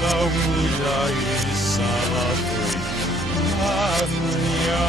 da humilha e salafui Ania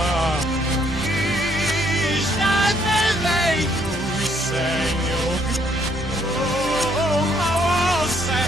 Já te veio, Senhor Oh, małose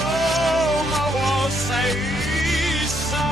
Oh, małose Isa,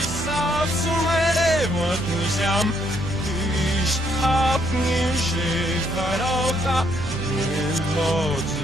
isa, sumere, matnizam Ich hab mir Shekarota Niemozudo,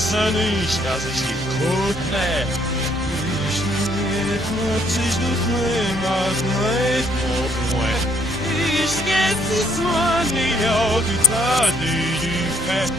Uniesanyś razem kutne, Iż nie nocyś dutny, maznej pomłe, Iż nie zysłany odtady dziwkę,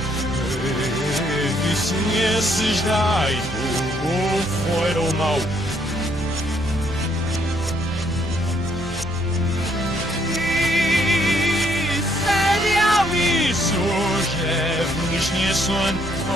Iż nie syś daj, bo fuero mal.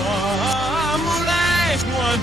formulate one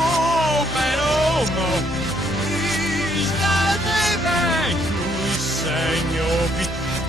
hope I don't know is that they back to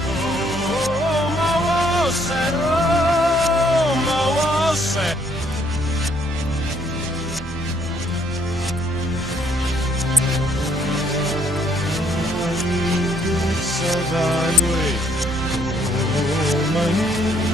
Oh, my voice, oh, my voice.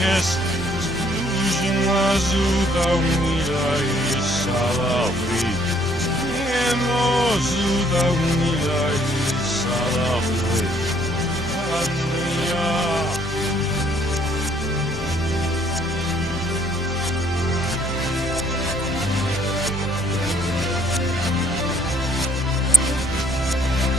Yes. Uświęciła zuta umila i szala fri Nie mo